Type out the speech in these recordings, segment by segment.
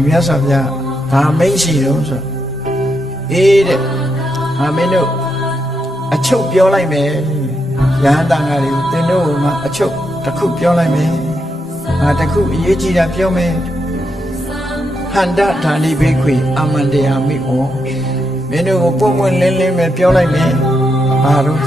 ဒီမြတ်စွာဘုရားဘာမိန့်ရှိတော့ဆိုအေးတဲ့ဟာမင်းတို့အချုပ်ပြောလိုက်မယ်ရဟန်းတန်ဃာတွေကိုသင်တို့ကငါအချုပ်တစ်ခုပြောလိုက်မယ်ငါတစ်ခုအရေးကြီးတာပြောမယ်ဟန္တဓာနိဘိခွေအမန္တယာမိဩမင်းတို့ကိုပုံပွင့်လင်းလင်းပဲပြောလိုက်မယ်ဘာလို့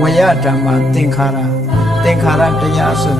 ဝယဓမ္မသင်္ခါရသင်္ခါရတရားဆို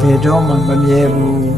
ဘယ်တော့မှမမြဲဘူး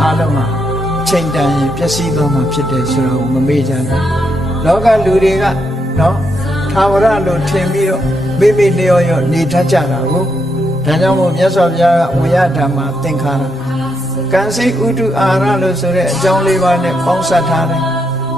အားလုံးဟာ ချိန်တန်ရင်ပျက်စီးသွားမှာဖြစ်တယ်ဆိုတော့မမေ့ကြနဲ့လောကလူတွေကနော်သာဝရလို့ထင်ပြီးတော့မိမိလျော်ရော့နေတတ်ကြတာကိုဒါကြောင့်မို့မြတ်စွာဘုရားကဝယဓမ္မသင်္ခါရကံစိတ်ဥတုအာရလို့ဆိုတဲ့အကြောင်းလေးပါးနဲ့ပေါင်းစပ်ထားတယ်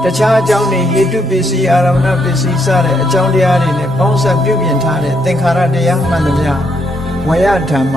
တခြားအကြောင်းတွေဟေတုပစ္စည်းအာရမဏပစ္စည်းစတဲ့အကြောင်းတရားတွေနဲ့ပေါင်းစပ်ပြုပြင်ထားတဲ့သင်္ခါရတရားမှန်သမျှဝယဓမ္မ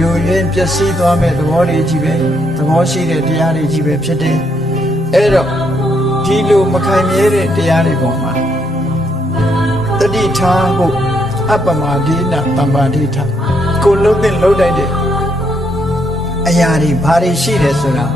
ယူရင်းပျက်စီးသွားမဲ့သဘောတွေကြီးပဲသဘောရှိတဲ့တရားတွေကြီးပဲဖြစ်တယ်အဲ့တော့ဒီလိုမခိုင်မြဲတဲ့တရားတွေပေါ်မှာတတိထားဖို့အပ္ပမဒိနာတမ္ပါဒိဋ္ဌကိုလုံးတဲ့လုံးတိုက်တဲ့အရာတွေဘာတွေရှိတယ်ဆိုတာ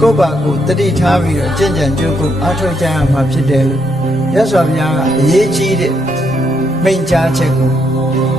ကိုယ့်ဘာကိုတတိထားပြီးတော့ကြင်ကြံကြိုးကိုအားထုတ်ကြရမှာဖြစ်တယ်လို့ရသော်ဘုရားကအရေးကြီးတဲ့မိန့်ကြားချက်ကို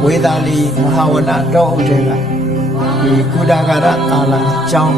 ဝေသာလီမဟာဝနတောအုပ်တွေက ဒီကုဒါဂရတာလာကျောင်း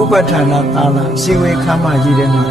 ဥပဋ္ဌာဏတာလာစီဝေခမ်းမကြီးတဲ့မှာ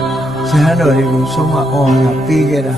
ရဟန်းတော်တွေကိုဆုံးမအော်လာပေးခဲ့တာ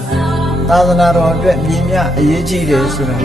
သာသနာတော်အတွက်မြင်မြအရေးကြီးတယ်ဆိုတာ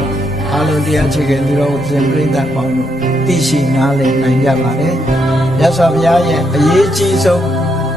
အလုံးတရားချေခင်သူတော်စင်ပြိဿပေါင်းတို့သိရှိနားလည်နိုင်ကြပါတယ်။ရသော်ဘုရားရဲ့အရေးကြီးဆုံး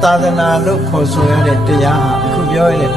သာသနာလို့ခေါ်ဆိုရတဲ့တရားဟာအခုပြောရတဲ့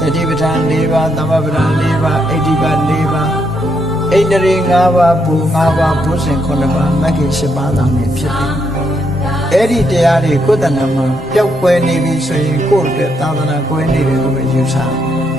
တတိပဋ္ဌာန်၄ပါးသမ္မပဋ္ဌာန်၄ပါးအိဋ္ဌိပတ်၄ပါး ဣန္ဒြေ၅ပါးဘူ၅ပါးဘုဇင်9ပါးမဂ္ဂင်10ပါးသာနဲ့ဖြစ်တယ်။အဲ့ဒီတရားတွေကိုယ်တဏ္ဍမှာပျောက်ကွယ်နေပြီဆိုရင်ကိုယ့်အတွက်သာသနာကွယ်နေတယ်လို့ပဲယူဆတယ်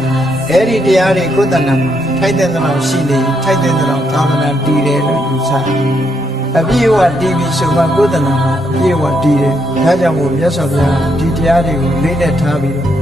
။အဲ့ဒီတရားတွေကိုယ်တဏ္ဍမှာထိုက်တဲ့သလောက်ရှိနေထိုက်တဲ့သလောက်သာသနာတည်တယ်လို့ယူဆတယ်။အပြည့်အဝတည်ပြီဆိုမှကိုယ်တဏ္ဍမှာအပြည့်အဝတည်တယ်။ဒါကြောင့်မို့မြတ်စွာဘုရားဒီတရားတွေကိုလေးနဲ့ထားပြီးတော့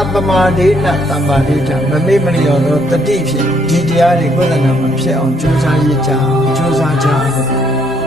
အပမဒိဋ္ဌတမ္ပါဒိဋ္ဌမမေ့မလျော်သောတတိဖြင့်ဒီတရားတွေကိုယ်တဏ္ဍမှာဖြစ်အောင်ကြိုးစားရကြကြိုးစားကြအောင်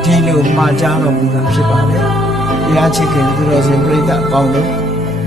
ဒီလိုမှာကြားတော်မူတာဖြစ်ပါတယ်။တရားချစ်ခင်သူတော်စင်ပြိဿအပေါင်းတို့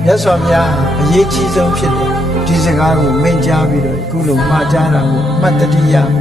မြတ်စွာဘုရားအရေးကြီးဆုံးဖြစ်တယ်ဒီစကားကိုမင့်ကြားပြီးတော့အခုလိုမှာကြားတာကိုအမှတ်တတိယမှု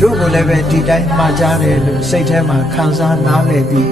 တို့ကိုလည်းပဲဒီတိုင်းမှာကြားတယ်လို့စိတ်ထဲမှာခံစားနားလည်ပြီး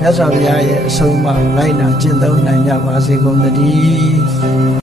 မြတ်စွာဘုရားရဲ့အဆုံးအမလိုက်နာကျင့်သုံးနိုင်ကြပါစေကုန်သတည်း